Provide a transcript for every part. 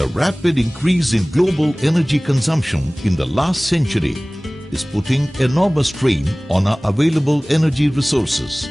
The rapid increase in global energy consumption in the last century is putting enormous strain on our available energy resources.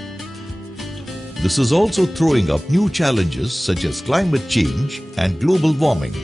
This is also throwing up new challenges such as climate change and global warming.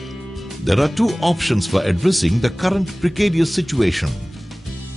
There are two options for addressing the current precarious situation.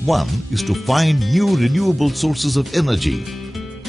One is to find new renewable sources of energy,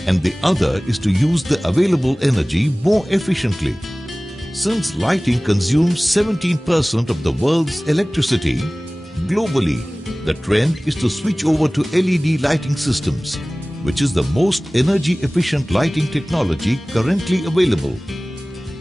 and the other is to use the available energy more efficiently. Since lighting consumes 17% of the world's electricity, globally, the trend is to switch over to LED lighting systems, which is the most energy efficient lighting technology currently available.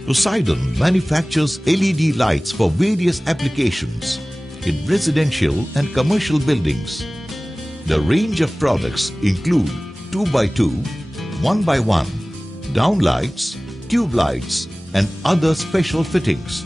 Poseidon manufactures LED lights for various applications in residential and commercial buildings. The range of products include 2x2, 1x1, downlights, tube lights, and other special fittings.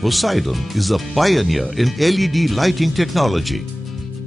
Poseidon is a pioneer in LED lighting technology.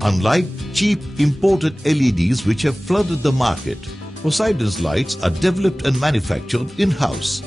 Unlike cheap imported LEDs which have flooded the market, Poseidon's lights are developed and manufactured in-house.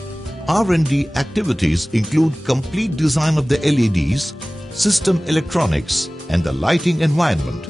R&D activities include complete design of the LEDs, system electronics, and the lighting environment.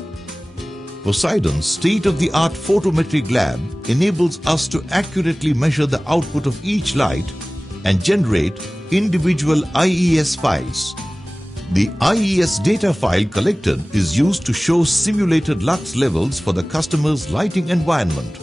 Poseidon's state-of-the-art photometric lab enables us to accurately measure the output of each light and generate individual IES files. The IES data file collected is used to show simulated lux levels for the customer's lighting environment.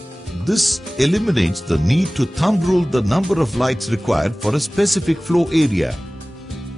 This eliminates the need to thumb rule the number of lights required for a specific flow area.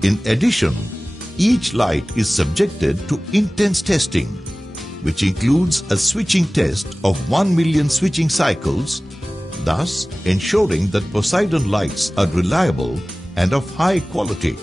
In addition, each light is subjected to intense testing, which includes a switching test of 1 million switching cycles, thus ensuring that Poseidon lights are reliable and of high quality.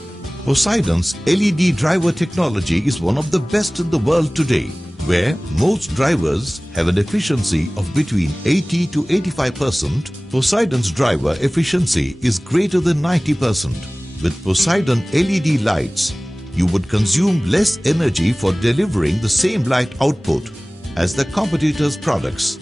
Poseidon's LED driver technology is one of the best in the world today, where most drivers have an efficiency of between 80 to 85%. Poseidon's driver efficiency is greater than 90%. With Poseidon LED lights, you would consume less energy for delivering the same light output as the competitors' products.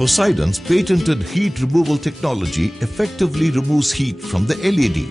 Poseidon's patented heat removal technology effectively removes heat from the LED,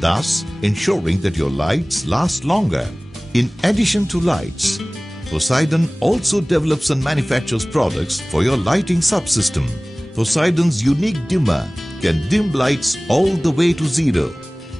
thus ensuring that your lights last longer. In addition to lights, Poseidon also develops and manufactures products for your lighting subsystem. Poseidon's unique dimmer can dim lights all the way to zero.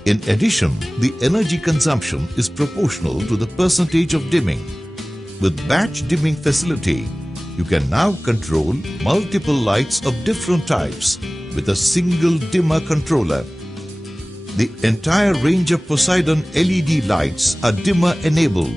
In addition, the energy consumption is proportional to the percentage of dimming. With batch dimming facility, you can now control multiple lights of different types with a single dimmer controller. The entire range of Poseidon LED lights are dimmer enabled.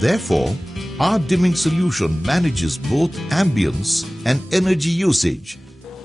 Therefore, our dimming solution manages both ambience and energy usage.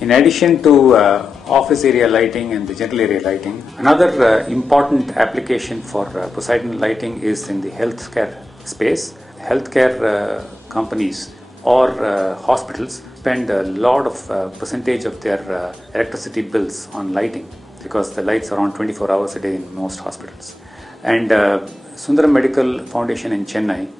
In addition to uh, office area lighting and the general area lighting, another uh, important application for uh, Poseidon lighting is in the healthcare space. Healthcare uh, companies or uh, hospitals spend a lot of uh, percentage of their electricity bills on lighting because the lights are on 24 hours a day in most hospitals. And Sundaram Medical Foundation in Chennai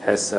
has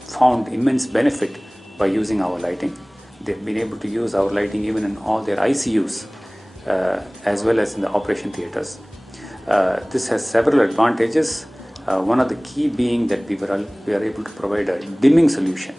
found immense benefit by using our lighting they've been able to use our lighting even in all their ICUs uh, as well as in the operation theaters. Uh, this has several advantages. Uh, one of the key being that we, were, we are able to provide a dimming solution.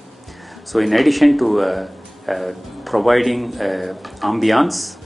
So in addition to uh, uh, providing uh, ambiance,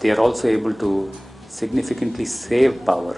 they are also able to significantly save power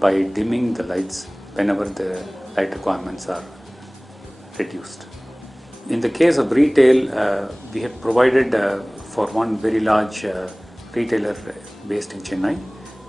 by dimming the lights whenever the light requirements are reduced. In the case of retail, uh, we have provided uh, for one very large uh, retailer based in Chennai,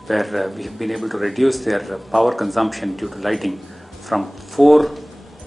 where we have been able to reduce their power consumption due to lighting from 4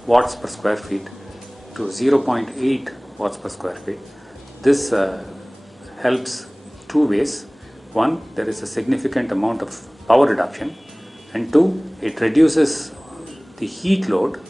watts per square feet to 0.8 watts per square feet. This uh, helps two ways. One, there is a significant amount of power reduction, and two, it reduces the heat load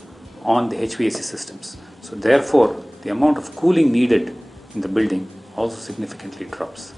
on the HVAC systems. So therefore, the amount of cooling needed in the building also significantly drops.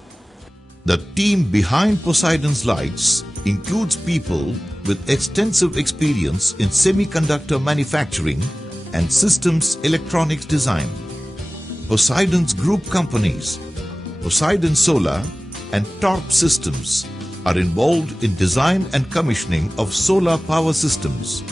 The team behind Poseidon's lights includes people with extensive experience in semiconductor manufacturing and systems electronics design. Poseidon's group companies, Poseidon Solar and Torp Systems, are involved in design and commissioning of solar power systems.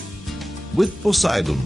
With Poseidon,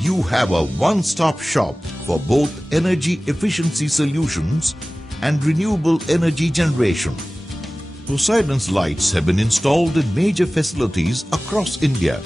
you have a one-stop shop for both energy efficiency solutions and renewable energy generation. Poseidon's lights have been installed in major facilities across India.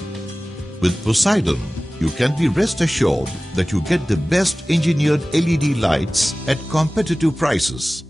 With Poseidon, you can be rest assured that you get the best engineered LED lights at competitive prices.